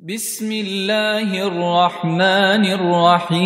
بسم الله الرحمن الرحيم.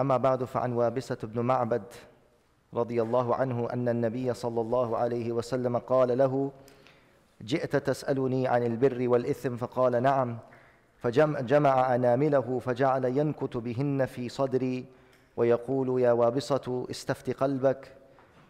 أما بعد فعن وابسة بن معبد رضي الله عنه أن النبي صلى الله عليه وسلم قال له جئت تسألني عن البر والإثم؟ فقال نعم. فجمع أنامله فجعل ينكت بهن في صدري ويقول يا وابصة استفت قلبك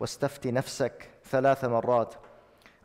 واستفت نفسك ثلاث مرات.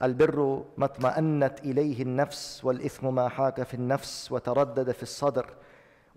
البر ما اطمأنت إليه النفس والإثم ما حاك في النفس وتردد في الصدر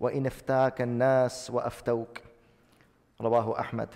وإن افتاك الناس وأفتوك رواه أحمد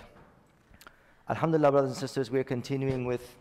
Alhamdulillah, brothers and sisters, we are continuing with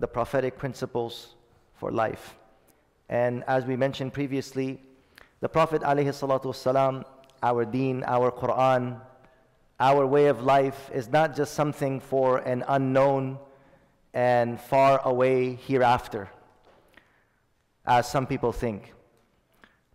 the prophetic principles for life. And as we mentioned previously, the Prophet والسلام, our deen, our Quran, our way of life is not just something for an unknown and far away hereafter, as some people think.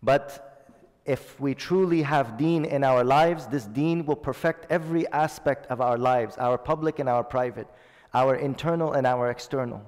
But if we truly have deen in our lives, this deen will perfect every aspect of our lives, our public and our private, our internal and our external,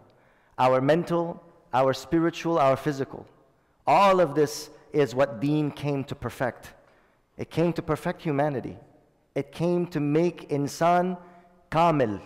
our mental, our spiritual, our physical. All of this is what deen came to perfect. It came to perfect humanity. It came to make insan kamil.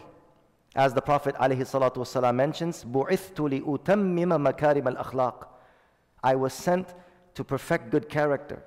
As the Prophet ﷺ mentions, بُعِثْتُ لِأُتَمِّمَ مَكَارِمَ الْأَخْلَاقِ I was sent to perfect good character.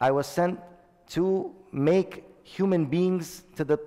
I was sent to make human beings to the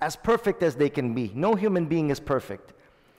as perfect as they can be. No human being is perfect.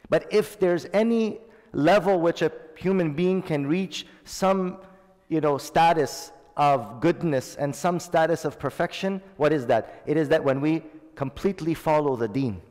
But if there's any level which a human being can reach some, you know, status of goodness and some status of perfection, what is that? It is that when we completely follow the deen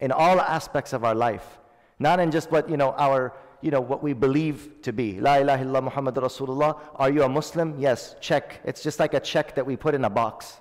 in all aspects of our life, not in just what, you know, our you know, what we believe to be. La ilaha illallah Muhammad Rasulullah. Are you a Muslim? Yes, check. It's just like a check that we put in a box.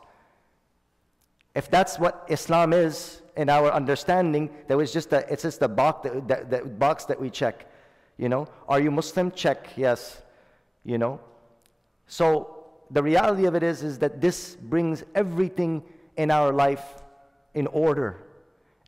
If that's what Islam is in our understanding, that was just a, it's just a box that, that, that box that we check. You know, are you Muslim? Check, yes. You know, so the reality of it is, is that this brings everything in our life in order.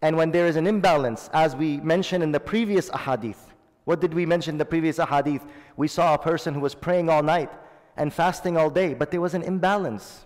And when there is an imbalance, as we mentioned in the previous ahadith, what did we mention in the previous ahadith? We saw a person who was praying all night and fasting all day, but there was an imbalance.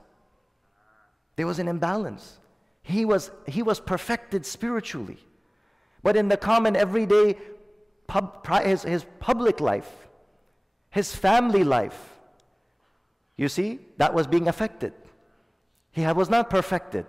There was an imbalance. He was, he was perfected spiritually. But in the common everyday, pub, his, his public life, his family life, you see, that was being affected. He was not perfected.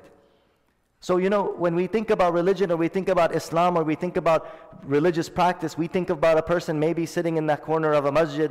So, you know, when we think about religion or we think about Islam or we think about religious practice, we think about a person maybe sitting in that corner of a masjid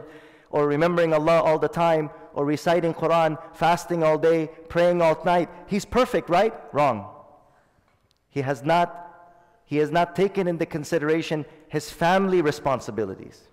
or remembering Allah all the time or reciting Quran, fasting all day, praying all night. He's perfect, right? Wrong. He has not he has not taken into consideration his family responsibilities.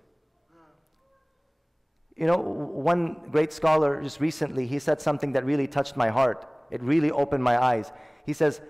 You know, one great scholar just recently, he said something that really touched my heart. It really opened my eyes. He says,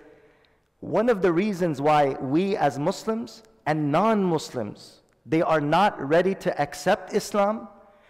one of the reasons why we as Muslims and non-Muslims, they are not ready to accept Islam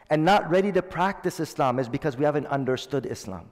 and not ready to practice Islam is because we haven't understood Islam.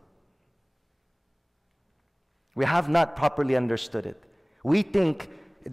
We have not properly understood it. We think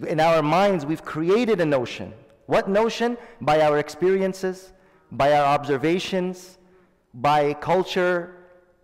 in our minds we've created a notion. What notion? By our experiences, by our observations, by culture.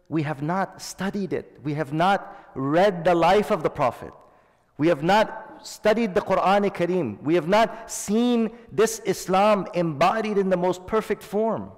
We have not studied it. We have not read the life of the Prophet. We have not studied the Quran Kareem. We have not seen this Islam embodied in the most perfect form.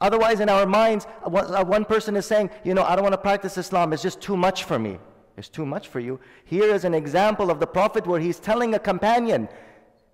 Otherwise, in our minds, uh, one person is saying, you know, I don't want to practice Islam. It's just too much for me. It's too much for you. Here is an example of the Prophet where he's telling a companion,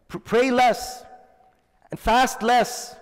pray less and fast less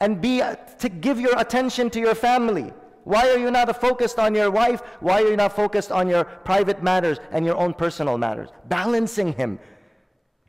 and be uh, to give your attention to your family. Why are you not focused on your wife? Why are you not focused on your private matters and your own personal matters? Balancing him.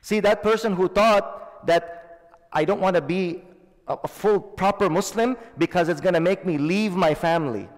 See, that person who thought that I don't want to be a full, proper Muslim because it's going to make me leave my family.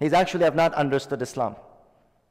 He's actually have not understood Islam.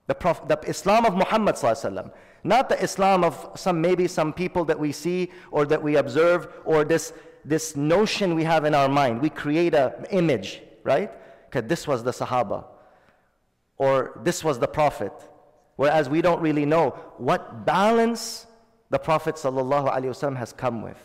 The, Prophet, the Islam of Muhammad sallallahu not the Islam of some maybe some people that we see or that we observe or this this notion we have in our mind. We create an image, right? Okay, this was the Sahaba, or this was the Prophet. Whereas we don't really know what balance the Prophet has come with.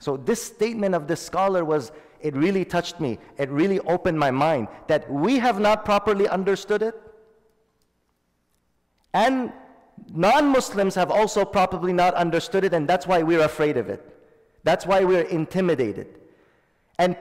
So, this statement of this scholar was, it really touched me. It really opened my mind that we have not properly understood it. And non Muslims have also probably not understood it, and that's why we're afraid of it. That's why we're intimidated. And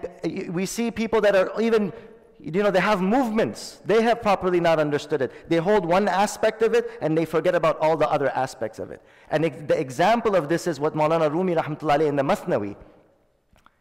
we see people that are even, you know, they have movements. They have properly not understood it. They hold one aspect of it and they forget about all the other aspects of it. And the example of this is what Maulana Rumi rahmatullahi in the Mathnawi.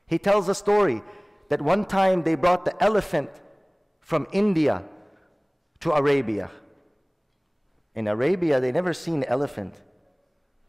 He tells a story that one time they brought the elephant from India to Arabia. In Arabia, they never seen elephant.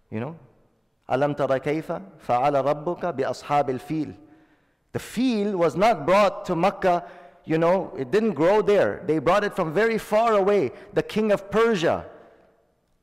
You know? Tara kayfa fa'ala rabbuka bi ashabil fil. The field was not brought to Makkah, you know, it didn't grow there. They brought it from very far away. The king of Persia,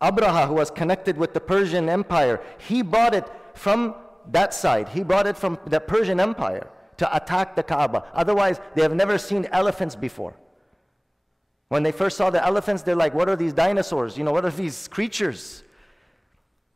Abraha, who was connected with the Persian Empire, he brought it from that side. He brought it from the Persian Empire to attack the Kaaba. Otherwise, they have never seen elephants before. When they first saw the elephants, they're like, what are these dinosaurs? You know, what are these creatures?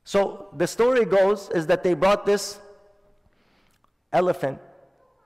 So the story goes is that they brought this elephant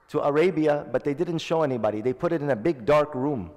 to Arabia, but they didn't show anybody. They put it in a big dark room.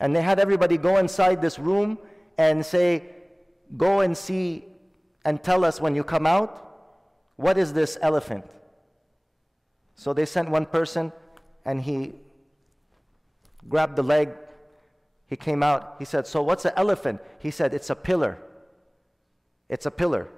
And they had everybody go inside this room and say, Go and see and tell us when you come out, what is this elephant? So they sent one person and he grabbed the leg. He came out. He said, So what's an elephant? He said, It's a pillar. It's a pillar.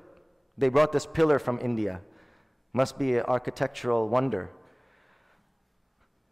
They brought this pillar from India. Must be an architectural wonder.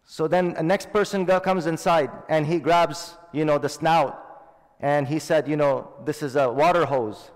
So then a next person comes inside and he grabs, you know, the snout and he said, you know, this is a water hose.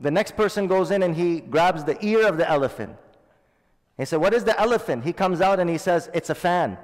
The next person goes in and he grabs the ear of the elephant. He said, What is the elephant? He comes out and he says, It's a fan.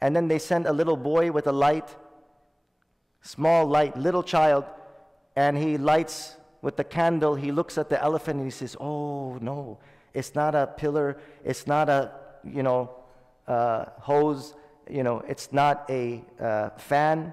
And then they send a little boy with a light, small light, little child, and he lights with the candle. He looks at the elephant and he says, Oh, no, it's not a pillar, it's not a, you know, uh, hose, you know, it's not a uh, fan.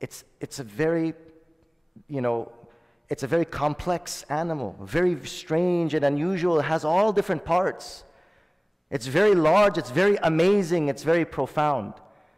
It's, it's a very, you know, it's a very complex animal, very strange and unusual. It has all different parts. It's very large, it's very amazing, it's very profound.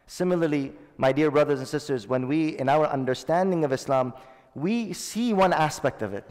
Similarly, my dear brothers and sisters, when we, in our understanding of Islam, we see one aspect of it.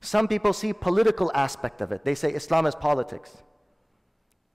Some people see political aspect of it. They say Islam is politics.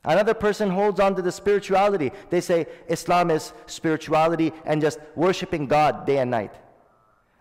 Another person holds on to the spirituality. They say Islam is spirituality and just worshiping God day and night.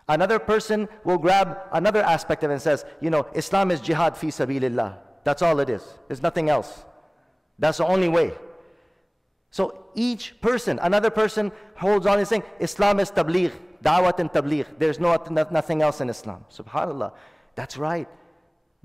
Another person will grab another aspect of it and says, you know, Islam is jihad fi sabilillah. That's all it is. There's nothing else. That's the only way. So each person, another person holds on and saying, Islam is tabligh, da'wat and tabligh. There's no, nothing else in Islam. Subhanallah. That's right.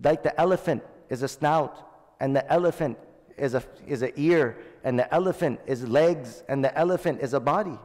Like the elephant is a snout, and the elephant is a is an ear, and the elephant is legs, and the elephant is a body.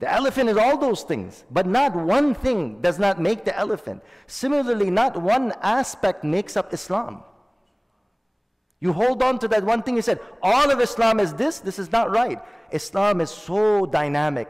The elephant is all those things, but not one thing does not make the elephant. Similarly, not one aspect makes up Islam. You hold on to that one thing, you said, all of Islam is this, this is not right. Islam is so dynamic,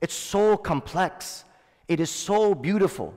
it's so complex, it is so beautiful.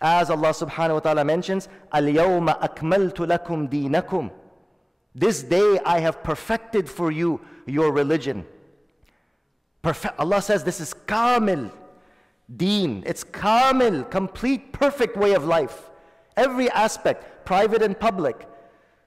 As Allah subhanahu wa ta'ala mentions, Al-yawma akmaltu lakum deenakum. This day I have perfected for you your religion. Perfect. Allah says this is kamil deen. It's kamil, complete, perfect way of life. Every aspect, private and public,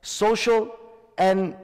social and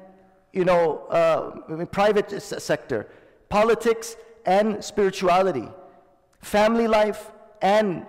you know uh, private sector, politics and spirituality, family life and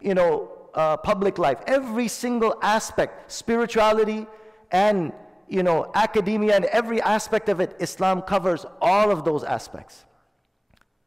you know uh, public life. Every single aspect, spirituality and you know academia and every aspect of it, Islam covers all of those aspects.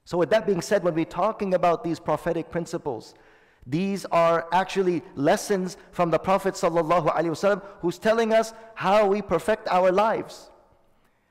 So, with that being said, when we're talking about these prophetic principles, these are actually lessons from the Prophet ﷺ who's telling us how we perfect our lives,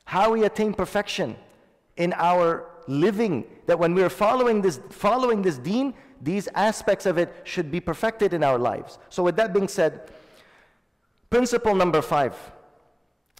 how we attain perfection in our living. That when we're following this, following this deen, these aspects of it should be perfected in our lives. So, with that being said, principle number five.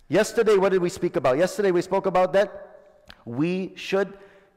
Yesterday, what did we speak about? Yesterday, we spoke about that we should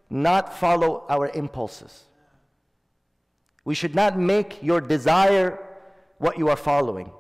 not follow our impulses. We should not make your desire what you are following.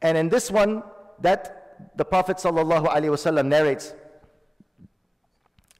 And in this one, that the Prophet ﷺ narrates,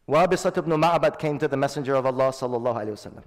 Wabisat ibn Ma'bad came to the Messenger of Allah ﷺ.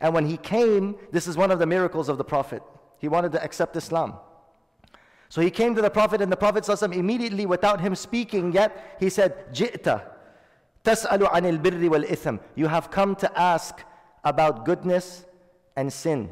And when he came, this is one of the miracles of the Prophet. He wanted to accept Islam. So he came to the Prophet, and the Prophet ﷺ immediately, without him speaking yet, he said, Ji'ta, tas'alu anil birri wal itham. You have come to ask about goodness and sin.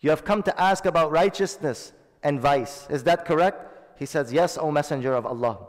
You have come to ask about righteousness and vice. Is that correct? He says, Yes, O Messenger of Allah.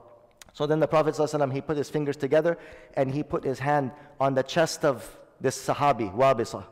So then the Prophet ﷺ, he put his fingers together and he put his hand on the chest of this Sahabi, Wabisa.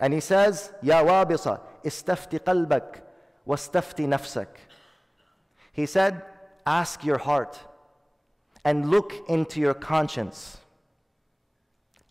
And he says, Ya Wabisa, istafti qalbak, wastafti nafsak. He said, Ask your heart and look into your conscience.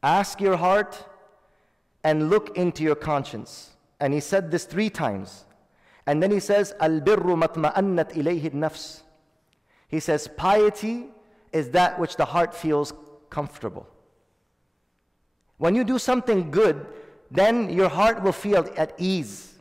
Ask your heart and look into your conscience. And he said this three times. And then he says, Al birru matma'annat nafs. He says, Piety is that which the heart feels comfortable. When you do something good, then your heart will feel at ease.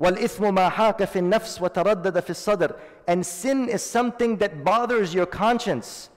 والإثم ما حاك في النفس وتردد في الصدر and sin is something that bothers your conscience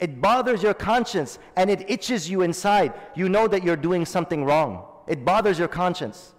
it bothers your conscience and it itches you inside you know that you're doing something wrong it bothers your conscience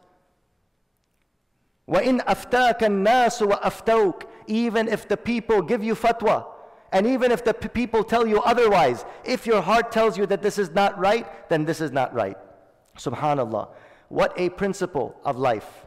وإن أفتاك الناس وأفتوك even if the people give you fatwa and even if the people tell you otherwise if your heart tells you that this is not right then this is not right subhanallah what a principle of life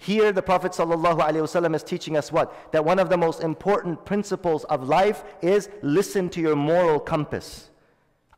here, the Prophet ﷺ is teaching us what? That one of the most important principles of life is listen to your moral compass.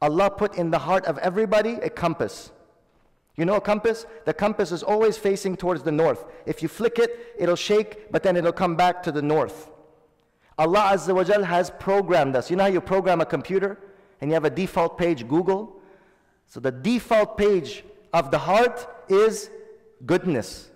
Allah put in the heart of everybody a compass. You know a compass? The compass is always facing towards the north. If you flick it, it'll shake, but then it'll come back to the north. Allah Azza wa Jal has programmed us. You know how you program a computer and you have a default page, Google? So the default page of the heart is goodness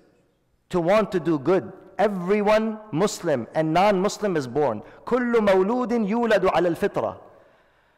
to want to do good. Everyone, Muslim and non-Muslim, is born. كل مولود يولد على الفطرة.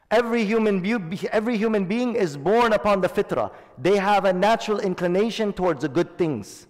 Every human, be- every human being is born upon the fitrah. They have a natural inclination towards the good things.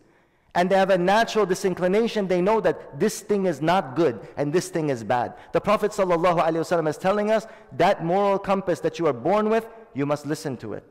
And they have a natural disinclination. They know that this thing is not good and this thing is bad. The Prophet ﷺ is telling us that moral compass that you are born with, you must listen to it.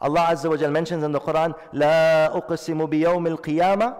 Allah Azza wa Jal mentions in the Quran, لا أقسم بيوم القيامة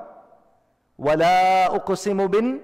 ولا أقسم بن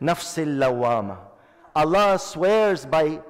نفس اللوامة. Allah swears by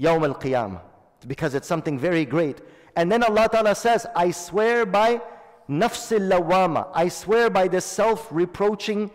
Yawm al-Qiyamah because it's something very great. And then Allah Ta'ala says, I swear by nafs al-lawama. I swear by the self-reproaching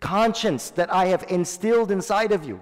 conscience that I have instilled inside of you.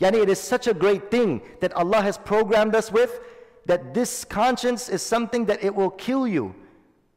Yani it is such a great thing that Allah has programmed us with that this conscience is something that it will kill you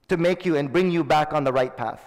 to make you and bring you back on the right path.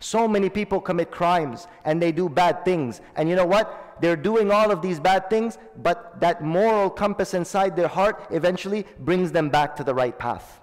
So many people commit crimes and they do bad things. And you know what? They're doing all of these bad things, but that moral compass inside their heart eventually brings them back to the right path.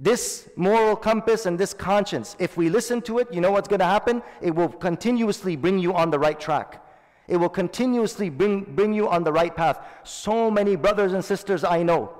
This moral compass and this conscience, if we listen to it, you know what's going to happen? It will continuously bring you on the right track. It will continuously bring, bring you on the right path. So many brothers and sisters I know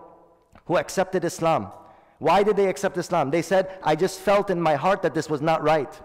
who accepted Islam. Why did they accept Islam? They said, I just felt in my heart that this was not right.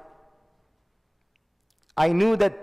I knew that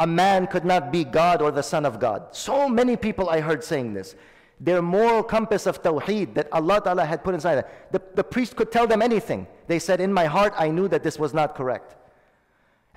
a man could not be God or the Son of God. So many people I heard saying this. Their moral compass of tawheed that Allah Ta'ala had put inside them. The, the priest could tell them anything. They said, In my heart, I knew that this was not correct.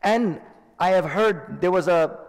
And I have heard there was a,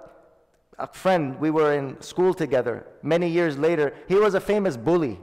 a friend, we were in school together many years later. He was a famous bully.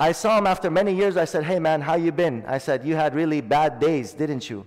I saw him after many years. I said, Hey man, how you been? I said, You had really bad days, didn't you?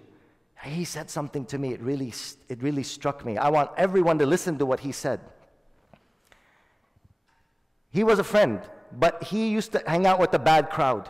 He said something to me. It really, it really struck me. I want everyone to listen to what he said. He was a friend, but he used to hang out with the bad crowd.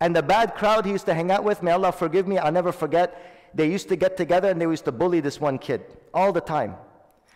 And the bad crowd he used to hang out with, may Allah forgive me, I'll never forget, they used to get together and they used to bully this one kid all the time.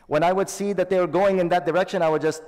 When I would see that they were going in that direction, I would just,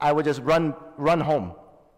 I would just run, run home.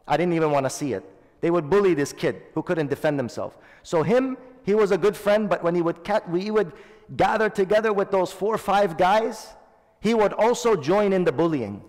I didn't even want to see it. They would bully this kid who couldn't defend himself. So him, he was a good friend, but when he would, we would gather together with those four or five guys, he would also join in the bullying.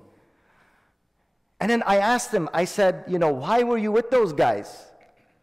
And then I asked him, I said, you know, why were you with those guys?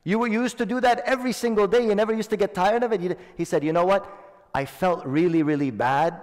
You, were, you used to do that every single day. You never used to get tired of it. He, he said, You know what? I felt really, really bad.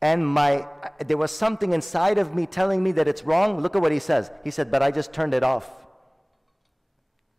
And my, there was something inside of me telling me that it's wrong. Look at what he says. He said, But I just turned it off.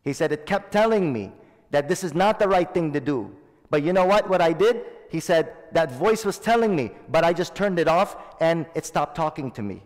He said, It kept telling me that this is not the right thing to do. But you know what? What I did? He said, That voice was telling me, but I just turned it off and it stopped talking to me.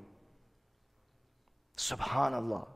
Subhanallah.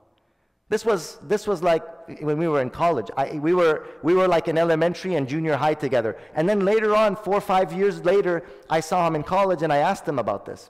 This was, this was like when we were in college. I, we, were, we were like in elementary and junior high together. And then later on, four or five years later, I saw him in college and I asked him about this.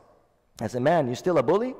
I said, Man, you still a bully?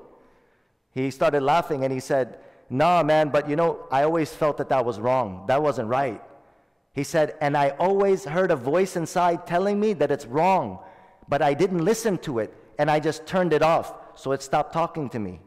He started laughing and he said, Nah, man, but you know, I always felt that that was wrong. That wasn't right. He said, And I always heard a voice inside telling me that it's wrong, but I didn't listen to it and I just turned it off, so it stopped talking to me.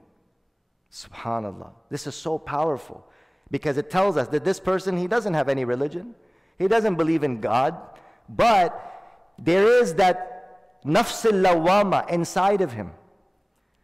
Subhanallah. This is so powerful because it tells us that this person, he doesn't have any religion. He doesn't believe in God. But there is that nafs lawama inside of him.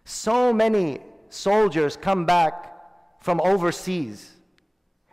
So many soldiers come back from overseas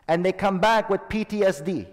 and they come back with PTSD.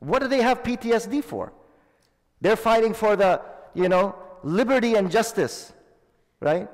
What do they have PTSD for? They're fighting for the, you know, liberty and justice, right?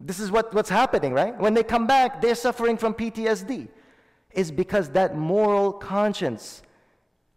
This is what, what's happening, right? When they come back, they're suffering from PTSD. Is because that moral conscience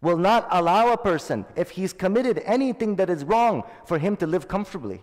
will not allow a person, if he's committed anything that is wrong, for him to live comfortably.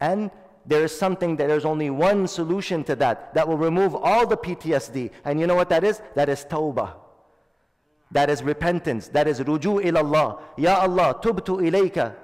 And there is something that there's only one solution to that that will remove all the PTSD. And you know what that is? That is tawbah. That is repentance. That is ruju ilallah. Ya Allah, tubtu ilayka.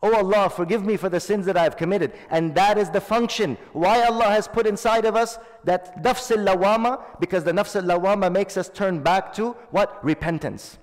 Oh Allah, forgive me for the sins that I have committed. And that is the function. Why Allah has put inside of us that nafs lawama because the nafs lawama makes us turn back to what? Repentance.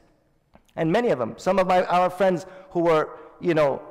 And many of them, some of my, our friends who were, you know,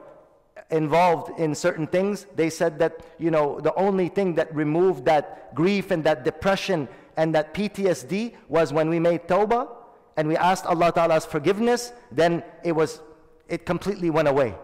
involved in certain things, they said that, you know, the only thing that removed that grief and that depression and that PTSD was when we made tawbah and we asked Allah Ta'ala's forgiveness, then it was, it completely went away.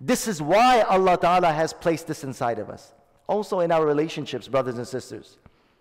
This is why Allah Ta'ala has placed this inside of us. Also in our relationships, brothers and sisters.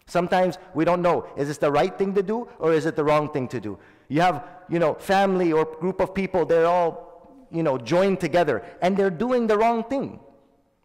Sometimes we don't know, is this the right thing to do or is it the wrong thing to do? You have, you know, family or group of people, they're all, you know, joined together and they're doing the wrong thing.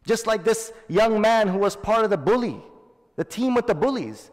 Just like this young man who was part of the bully, the team with the bullies.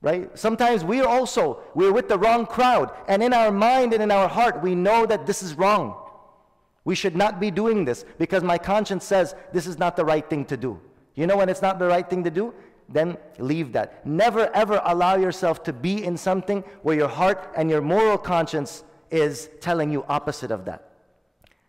Right? Sometimes we're also, we're with the wrong crowd and in our mind and in our heart, we know that this is wrong. We should not be doing this because my conscience says this is not the right thing to do. You know when it's not the right thing to do? Then leave that. Never ever allow yourself to be in something where your heart and your moral conscience is telling you opposite of that.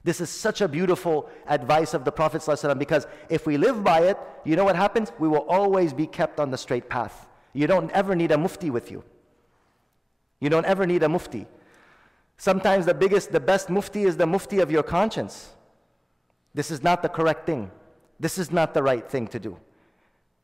This is such a beautiful advice of the Prophet ﷺ because if we live by it, you know what happens? We will always be kept on the straight path. You don't ever need a mufti with you. You don't ever need a mufti. Sometimes the biggest, the best mufti is the mufti of your conscience. This is not the correct thing. This is not the right thing to do.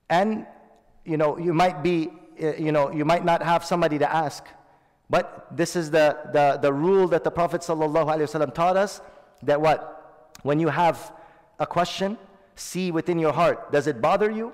And, you know, you might be, eh, you know, you might not have somebody to ask. But this is the, the, the rule that the Prophet ﷺ taught us that what? When you have a question, see within your heart, does it bother you?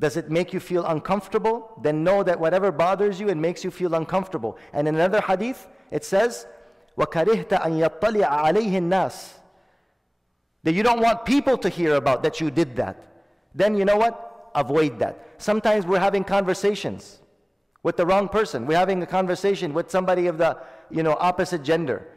Does it make you feel uncomfortable? Then know that whatever bothers you, it makes you feel uncomfortable. And in another hadith, it says, وَكَرِهْتَ أَن يَطَّلِعَ عَلَيْهِ النَّاسِ That you don't want people to hear about that you did that. Then you know what? Avoid that. Sometimes we're having conversations with the wrong person. We're having a conversation with somebody of the you know, opposite gender.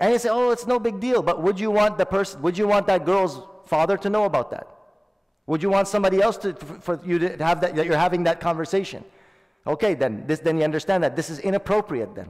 And you say, oh, it's no big deal. But would you want the person, would you want that girl's father to know about that? Would you want somebody else to, for you to have that, that you're having that conversation? Okay, then, this, then you understand that this is inappropriate then.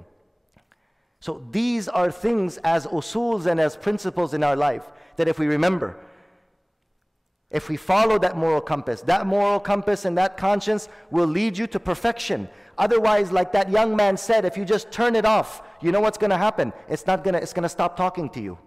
So these are things as usuls and as principles in our life that if we remember, if we follow that moral compass, that moral compass and that conscience will lead you to perfection. Otherwise, like that young man said, if you just turn it off, you know what's going to happen? It's not going to, it's going to stop talking to you.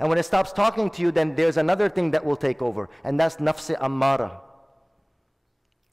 And when it stops talking to you, then there's another thing that will take over, and that's nafs ammara.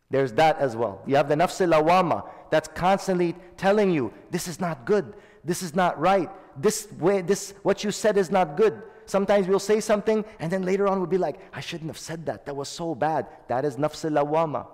There's that as well. You have the nafs lawama that's constantly telling you, this is not good, this is not right, this way, this, what you said is not good. Sometimes we'll say something, and then later on we'll be like, I shouldn't have said that, that was so bad. That is nafs lawama.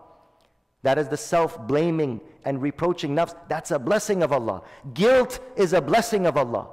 That is the self blaming and reproaching nafs. That's a blessing of Allah. Guilt is a blessing of Allah.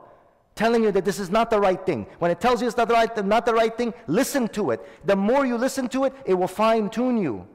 Telling you that this is not the right thing. When it tells you it's not the right, not the right thing, listen to it. The more you listen to it, it will fine tune you.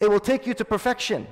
It will take you to perfection.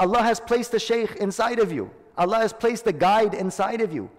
Allah has placed the shaykh inside of you. Allah has placed the guide inside of you.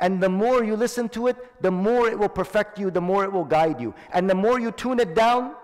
And the more you listen to it, the more it will perfect you, the more it will guide you. And the more you tune it down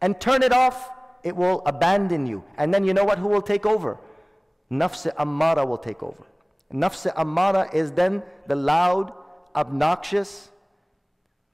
and turn it off, it will abandon you. And then you know what? Who will take over? Nafs Ammara will take over. Nafs Ammara is then the loud, obnoxious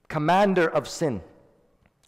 commander of sin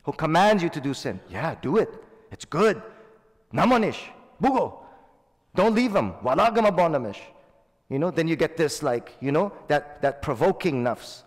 who commands you to do sin. Yeah, do it. It's good. Namanish. Bugo. Don't leave them. Walagama bonamish. You know, then you get this like, you know, that, that provoking nafs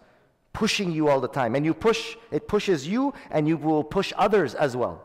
pushing you all the time. And you push, it pushes you and you will push others as well.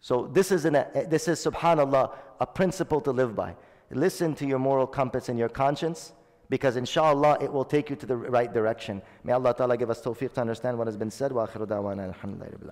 So this is, an, this is subhanAllah, a principle to live by. Listen to your moral compass and your conscience because inshallah it will take you to the right direction. May Allah Ta'ala give us tawfiq to understand what has been said. Wa akhiru da'wana alhamdulillahi rabbil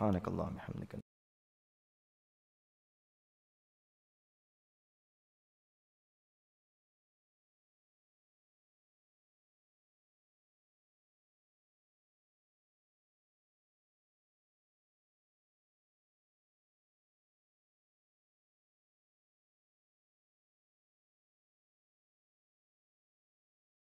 alameen.